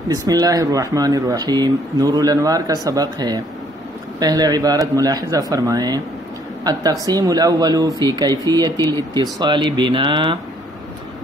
बिसमीम नूरनवार का सबक है। पहले इबारत मुलाहजा फ़रमाएँ। अतकसीमलवलफ़ी कैफ़ियतल बिना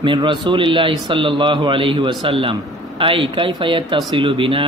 मिन रसूल अलैहि वसल्लम। आई कैफ़यत तसिल बिना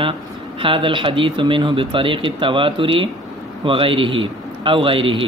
हादल हदीत मिन बतरीक़ तवातुरी वग़ैरह अव गैरह।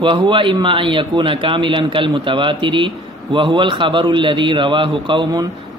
वहुआ इम्मा यकून कामिलन कल मुतवातिरी वहुअल ख़बरुल्लदी रवाहु कौम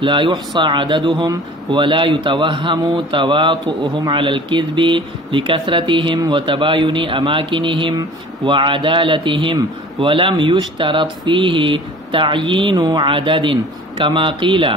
ला युहसा अददुहुम वला युतवहम तवातुहुम अलल किज़बी लिकसरतिहिम व तबायुन अमाकिनहिम व अदालतिहिम वलम युश्तरत फ़ीहि तयीन अददिन कमा क़ीला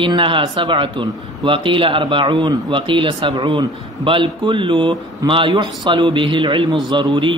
इन्नहा सबअतुन वकील अरबाउन वकील सबउन बल कुल्लु मा युहसलु बिहिल इल्म ज़रूरी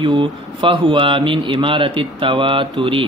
फ़हुआ मिन इमारत तवातुरी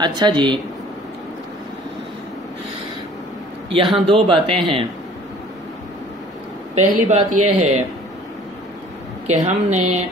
अच्छा जी। यहाँ दो बातें हैं। पहली बात यह है कि हमने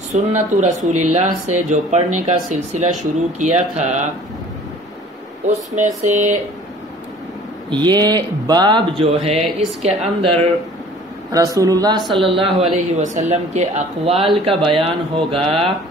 सुन्नत रसूलुल्लाह से जो पढ़ने का सिलसिला शुरू किया था, उसमें से ये बाब जो है, इसके अंदर रसूलुल्लाह सल्लल्लाहु अलैहि वसल्लम के अकवाल का बयान होगा।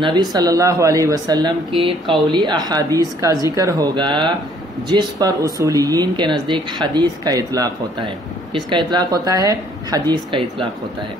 नबी सल्लल्लाहु अलैहि वसल्लम की कौली अहादीस का ज़िक्र होगा, जिस पर उसूलियन के नज़दीक हदीस का इतलाक़ होता है। किसका इतलाक़ होता है? हदीस का इतलाक़ होता है।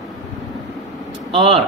और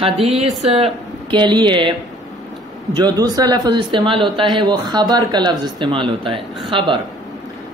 हदीस के लिए जो दूसरा लफ्ज़ इस्तेमाल होता है, वो ख़बर का लफ्ज़ इस्तेमाल होता है। ख़बर।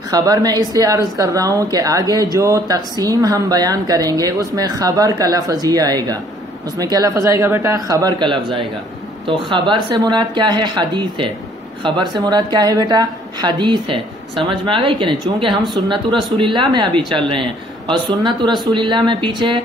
ख़बर में इसलिए अर्ज़ कर रहा हूँ कि आगे जो तकसीम हम बयान करेंगे, उसमें ख़बर का लफ्ज़ ही आएगा। उसमें क्या लफ्ज़ आएगा बेटा? ख़बर का लफ्ज़ आएगा। तो ख़बर से मुराद क्या है? हदीस है। खबर से मुराद क्या है बेटा? हदीस है। समझ में आ गई कि नहीं? चूँकि हम सुन्नत रसूलिल्लाह में अभी चल रहे हैं और सुन्नत रसूलिल्लाह में पीछे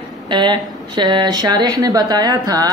शारिख ने बताया था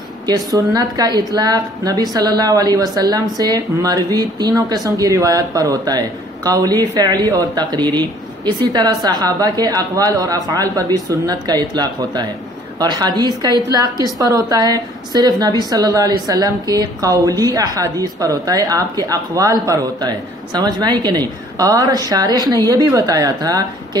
कि सुन्नत का इतलाक नबी सल्लल्लाहु अलैहि वसल्लम से मरवी तीनों किस्म की रिवायत पर होता है। कौली, फ़ैली और तकरीरी। इसी तरह सहाबा के अकवाल और अफ़ाल पर भी सुन्नत का इतलाक होता है। और हदीस का इतलाक किस पर होता है? सिर्फ़ नबी सल्लल्लाहु अलैहि वसल्लम के कौली अहादीस पर होता है, आपके अकवाल पर होता है। समझ में आई कि नहीं? और शारख ने यह भी बताया था कि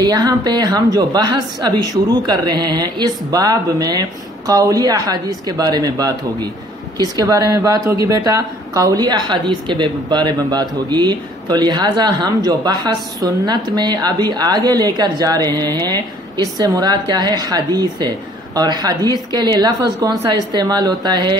यहाँ पे हम जो बहस अभी शुरू कर रहे हैं, इस बाब में कौली अहादीस के बारे में बात होगी। किसके बारे में बात होगी बेटा? कौली अहादीस के बारे में बात होगी। तो लिहाजा हम जो बहस सुन्नत में अभी आगे लेकर जा रहे हैं, इससे मुराद क्या है? हदीस है। और हदीस के लिए लफ्ज़ कौन सा इस्तेमाल होता है?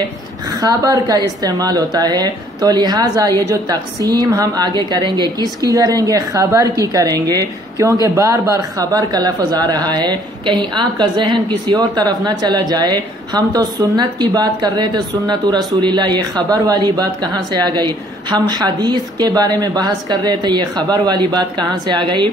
खबर का इस्तेमाल होता है। तो लिहाजा ये जो तकसीम हम आगे करेंगे, किसकी करेंगे? खबर की करेंगे, क्योंकि बार बार खबर का लफ्ज़ आ रहा है। कहीं आपका जहन किसी और तरफ़ ना चला जाए। हम तो सुन्नत की बात कर रहे थे, सुन्नत रसूलिल्लाह, ये खबर वाली बात कहाँ से आ गई? हम हदीस के बारे में बहस कर रहे थे, ये खबर वाली बात कहाँ से आ गई?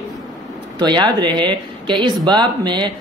तो याद रहे कि इस बाब में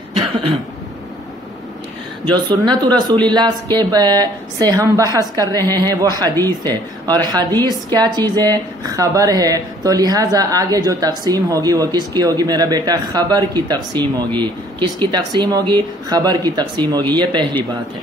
जो सुन्नत रसूलिल्लाह के से हम बहस कर रहे हैं, वो हदीस है। और हदीस क्या चीज़ है? खबर है। तो लिहाजा आगे जो तकसीम होगी, वो किसकी होगी मेरा बेटा? खबर की तकसीम होगी। किसकी तकसीम होगी? खबर की तकसीम होगी। ये पहली बात है।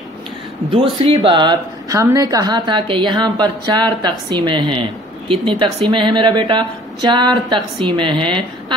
दूसरी बात, हमने कहा था कि यहाँ पर चार तकसीमें हैं। कितनी तकसीमें हैं मेरा बेटा? चार तकसीमें हैं।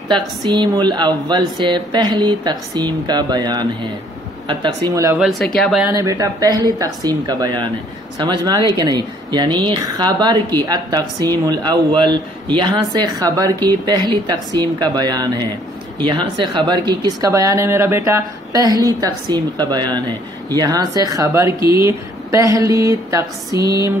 तकसीमुल अव्वल से पहली तकसीम का बयान है। तकसीम अव्वल से क्या बयान है बेटा? पहली तकसीम का बयान है। समझ में आ गई कि नहीं? यानी खबर की अ तकसीम अव्वल, यहाँ से खबर की पहली तकसीम का बयान है। यहाँ से खबर की किसका बयान है मेरा बेटा? पहली तकसीम का बयान है। यहाँ से खबर की पहली तकसीम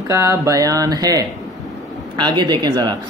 का बयान है। आगे देखें जरा।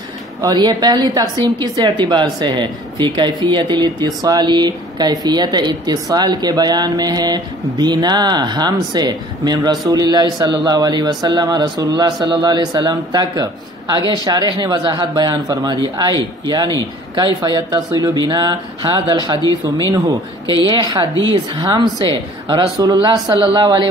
और ये पहली तकसीम किस एतबार से है? फ़ी कैफियत इतिसाली कैफियत इतिसाल के बयान में है, बिना हम से। मिन रसूल सल्लल्लाहु अलैहि वसल्लम, रसूलुल्लाह सल्लल्लाहु अलैहि वसल्लम तक। आगे शारह ने वजाहत बयान फरमा दी। आई, यानी कई फ़ैत तसिल बिना हादल हदीस मिनहु, कि ये हदीस हम से रसूलुल्लाह सल्लल्लाहु अलैहि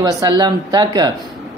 वसल्लम तक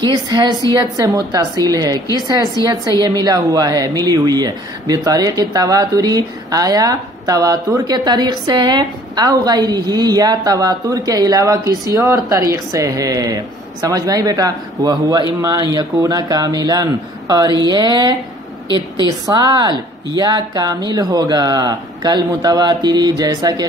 किस हैसियत से मुतसिल है? किस हैसियत से ये मिला हुआ है? मिली हुई है। बेतरीक तवातुरी आया तवातुर के तरीक से है अव गैरी ही या तवातुर के अलावा किसी और तरीक से है। समझ में आई बेटा? वह हुआ इम्मा यकूना कामिलन। और ये इत्तिसाल या कामिल होगा। कल मुतवातिरी, जैसा कि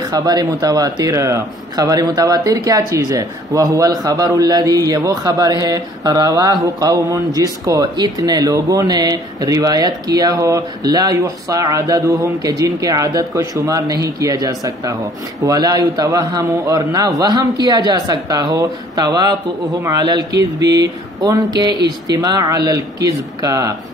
खबर मुतवातिर। खबर मुतवातिर क्या चीज़ है? वह खबर उल्लदी, ये वो खबर है, रवाह कौम जिसको इतने लोगों ने रिवायत किया हो, ला युसा आदद के जिनके आदत को शुमार नहीं किया जा सकता हो। वला यु तवहम और ना वहम किया जा सकता हो। तवाक़ुम अलल किज़बी, उनके इज्तिमा अलल किज़ब का।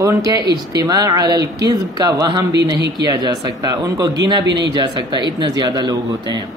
उनके इज्तिमा अलल किज़ब का वहम भी नहीं किया जा सकता, उनको गिना भी नहीं जा सकता, इतने ज़्यादा लोग होते हैं।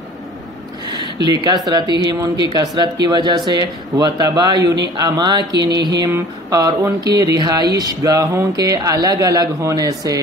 लिकसरतिहिम, उनकी कसरत की वजह से व तबायुनी अमाकिनिहिम, और उनकी रिहाइश गाहों के अलग अलग होने से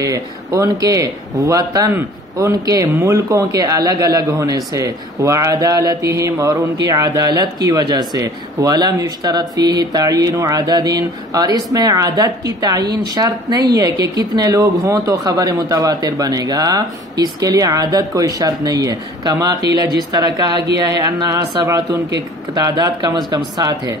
उनके वतन, उनके मुल्कों के अलग अलग होने से, व अदालतम और उनकी अदालत की वजह से, वलम युश्तरत फ़ी तयन आददिन और इसमें आदत की तयन शर्त नहीं है कि कितने लोग हों तो खबर मुतवातिर बनेगा। इसके लिए आदत कोई शर्त नहीं है। कमा कीला जिस तरह कहा गया है, अन्ना सबात उनके तादाद कम अज़ कम सात है।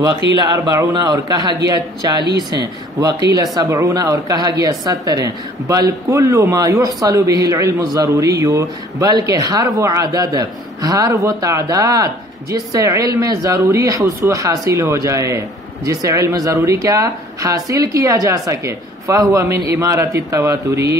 वकील अरबाउना और कहा गया चालीस हैं। वकील सबरूना और कहा गया सत्तर हैं। बल कुल्लु ज़रूरी हो बल्कि हर वो आदद हर वो तादाद जिससे इल्म ज़रूरी हासिल हो जाए जिससे इल्म ज़रूरी क्या हासिल किया जा सके फ़ाहुआ मिन इमारती तवातुरी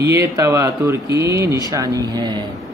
ये तवातुर की निशानी है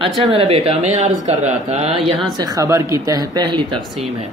अच्छा मेरा बेटा मैं अर्ज़ कर रहा था यहाँ से खबर की तह पहली तकसीम है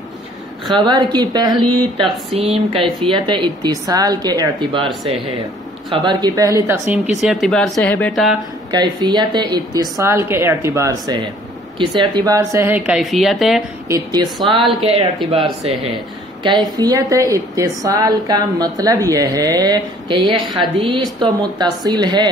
खबर की पहली तकसीम कैफियत इत्तिसाल के एतबार से है खबर की पहली तकसीम किस एतबार से है बेटा? कैफियत इत्तिसाल के एतबार से है। किस एतबार से है? कैफियत इत्तिसाल के एतबार से है। कैफियत इत्तिसाल का मतलब यह है कि ये हदीस तो मुतसिल है।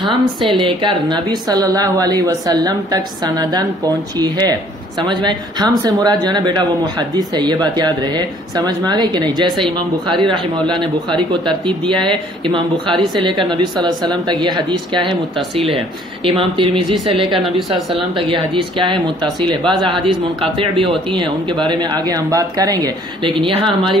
हम से लेकर नबी सल्लल्लाहु अलैहि वसल्लम तक सनदन पहुँची है। समझ में हम से मुराद जो है ना बेटा, वो मुहदस है, ये बात याद रहे। समझ में आ गई कि नहीं? जैसे इमाम बुखारी रहीमल्ला ने बुखारी को तरतीब दिया है, इमाम बुखारी से लेकर नबी वसल्लम तक ये हदीस क्या है? मुतसिल है। इमाम तिरमिजी से लेकर नबी वसल्लम तक ये हदीस क्या है? मुतसिल है। बाज़ हदीस मुनक़ भी होती हैं, उनके बारे में आगे हम बात करेंगे। लेकिन यहाँ हमारी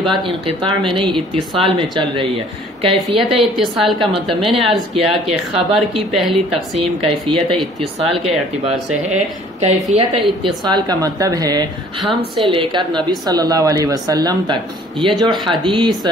बात इनकता में नहीं इतिसाल में चल रही है। कैफियत इतिसाल का मतलब मैंने अर्ज़ किया कि खबर की पहली तकसीम कैफियत इतिसाल के अतबार से है। कैफियत इतिसाल का मतलब है हम से लेकर नबी सल्लल्लाहु अलैहि वसल्लम तक। ये जो हदीस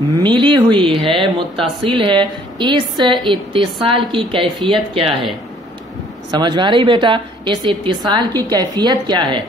मिली हुई है मुतसिल है, इस इतिसाल की कैफियत क्या है? समझ में आ रही बेटा? इस इतिसाल की कैफियत क्या है?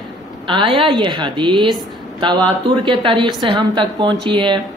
आया ये हदीस तवातुर के तरीक से हम तक पहुँची है।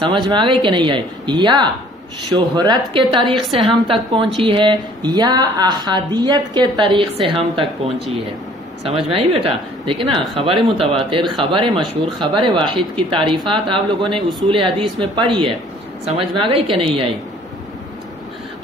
समझ में आ गई कि नहीं आई? या शोहरत के तरीक से हम तक पहुँची है, या अहादियत के तरीक से हम तक पहुँची है। समझ में आई बेटा? देखिए ना, खबर मुतवातिर, खबर मशहूर, खबर वाहिद की तारीफात आप लोगों ने उसूल हदीस में पढ़ी है। समझ में आ गई कि नहीं आई?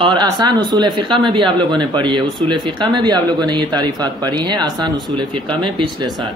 और आसान उसूल फ़िका में भी आप लोगों ने पढ़ी है। उसूल फ़िका में भी आप लोगों ने ये तारीफात पढ़ी हैं, आसान उसूल फ़िका में पिछले साल।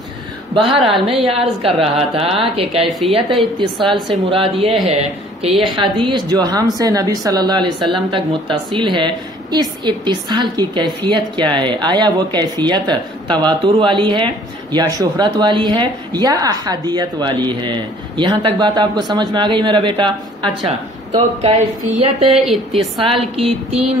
बहरहाल मैं ये अर्ज़ कर रहा था कि कैफियत इतिसाल से मुराद ये है कि ये हदीस जो हमसे नबी सल्लल्लाहु अलैहि वसल्लम तक मुतसिल है, इस इतिसाल की कैफियत क्या है? आया वो कैफियत तवातुर वाली है, या शोहरत वाली है, या अहादियत वाली है? यहाँ तक बात आपको समझ में आ गई मेरा बेटा? अच्छा तो कैफियत इतिसाल की तीन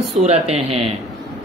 सूरतें हैं।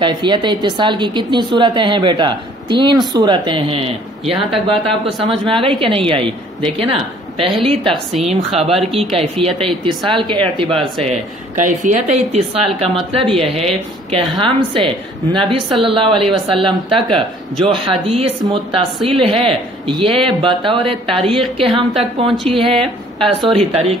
कैफियत इतिसाल की कितनी सूरतें हैं बेटा? तीन सूरतें हैं। यहाँ तक बात आपको समझ में आ गई कि नहीं आई? देखिए ना पहली तकसीम खबर की कैफियत इतिसाल के अतबार से है। कैफियत इतिसाल का मतलब यह है कि हमसे नबी सल्लल्लाहु अलैहि वसल्लम तक जो हदीस मुतसिल है, ये बतौर तारीख के हम तक पहुँची है सॉरी तारीख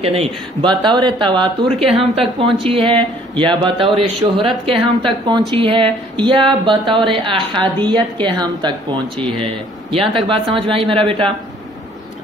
के नहीं, बतौर तवातुर के हम तक पहुँची है, या बतौर शोहरत के हम तक पहुँची है, या बतौर अहादियत के हम तक पहुँची है। यहाँ तक बात समझ में आई मेरा बेटा?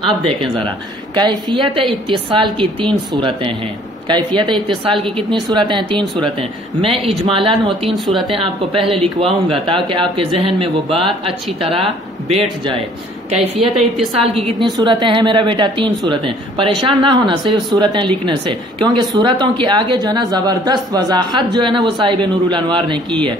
अब देखें ज़रा। कैफियत इतिसाल की तीन सूरतें हैं। कैफियत इतिसाल की कितनी सूरतें? हैं तीन सूरतें। मैं इजमालन वो तीन सूरतें आपको पहले लिखवाऊँगा ताकि आपके जहन में वो बात अच्छी तरह बैठ जाए। कैफियत इतिसाल की कितनी सूरतें हैं मेरा बेटा? तीन सूरतें। परेशान ना होना सिर्फ़ सूरतें लिखने से, क्योंकि सूरतों की आगे जो है ना ज़बरदस्त वजाहत जो है ना वो साहिब नूरुल अनवार ने की है।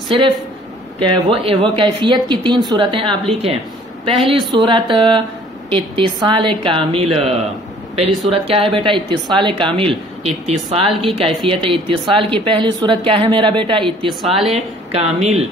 सिर्फ़, वो वो कैफियत की तीन सूरतें आप लिखें। पहली सूरत इतिसाल कामिल। पहली सूरत क्या है बेटा? इत्तिसाल कामिल। इतिसाल की कैफियत है। इतिसाल की पहली सूरत क्या है मेरा बेटा? इत्तिसाल कामिल।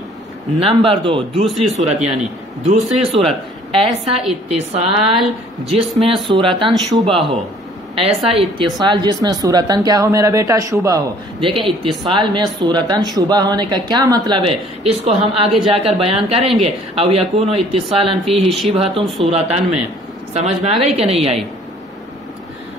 नंबर दो, दूसरी सूरत यानी, दूसरी सूरत। ऐसा इत्तिसाल जिसमें सूरतन शुबा हो। ऐसा इत्तिसाल जिसमें सूरतन क्या हो मेरा बेटा? शुबा हो। देखें इत्तिसाल में सूरतन शुबा होने का क्या मतलब है? इसको हम आगे जाकर बयान करेंगे। अब यकून इतिसाल अनफी ही शिबह तुम सूरतन में। समझ में आ गई कि नहीं आई?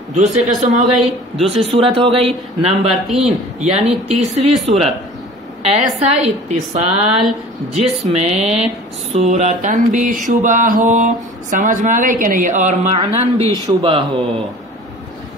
दूसरी किस्म हो गई, दूसरी सूरत हो गई। नंबर तीन, यानी तीसरी सूरत, ऐसा इत्तिसाल जिसमें सूरतन भी शुबा हो। समझ में आ गई कि नहीं? और मानन भी शुबा हो।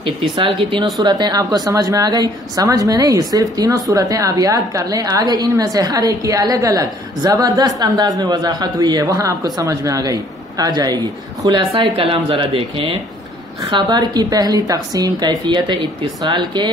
इत्तिसाल की तीनों सूरतें आपको समझ में आ गई? समझ में नहीं, सिर्फ़ तीनों सूरतें आप याद कर लें। आगे इनमें से हर एक की अलग अलग ज़बरदस्त अंदाज में वजाहत हुई है, वहाँ आपको समझ में आ गई। आ जाएगी। खुलासा कलाम जरा देखें। खबर की पहली तकसीम कैफियत इतसाल के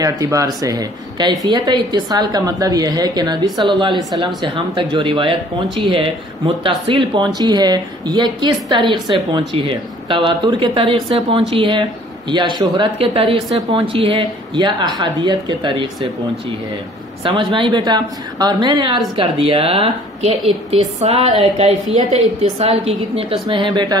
एतबार से है। कैफियत इतसाल का मतलब यह है कि नबी सल्लल्लाहु अलैहि वसल्लम से हम तक जो रिवायत पहुँची है मुतसिल पहुँची है यह किस तरीक से पहुँची है? तवातुर के तरीक से पहुँची है या शोहरत के तरीक से पहुँची है, या अहादियत के तरीक से पहुँची है। समझ में आई बेटा? और मैंने अर्ज़ कर दिया कि इत्तिसाल, कैफियत इत्तिसाल की कितनी किस्में हैं बेटा?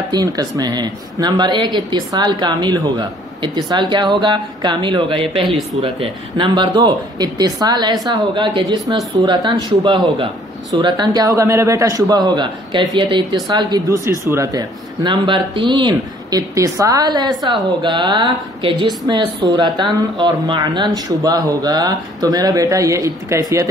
तीन किस्में हैं। नंबर एक इतिसाल कामिल होगा। इतिसाल क्या होगा? कामिल होगा, ये पहली सूरत है। नंबर दो, इत्तिसाल ऐसा होगा कि जिसमें सूरतन शुबा होगा। सूरतन क्या होगा मेरा बेटा? शुबा होगा। कैफियत इतिसाल की दूसरी सूरत है। नंबर तीन इतिसाल ऐसा होगा कि जिसमें सूरतन और मानन शुभ होगा। तो मेरा बेटा, ये कैफियत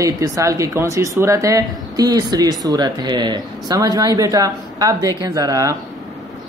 इतिसाल की कौन सी सूरत है? तीसरी सूरत है। समझ में आई बेटा? अब देखें जरा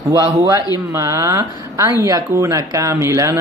हुआ हुआ इम्मा अन यकून कामिलन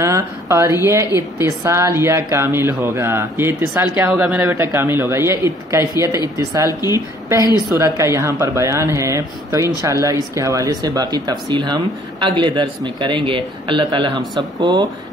और ये इत्तिसाल या कामिल होगा ये इत्तिसाल क्या होगा मेरा बेटा कामिल होगा ये इत, कैफियत इत्तिसाल की पहली सूरत का यहाँ पर बयान है तो इन इसके हवाले से बाकी तफसील हम अगले दर्स में करेंगे अल्लाह ताला हम सबको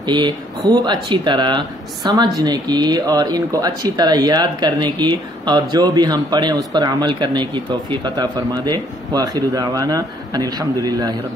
ये खूब अच्छी तरह समझने की और इनको अच्छी तरह याद करने की और जो भी हम पढ़ें उस पर अमल करने की तोफ़ी अता फरमा दे वाखिर दावाना अनिलहमदिल्ला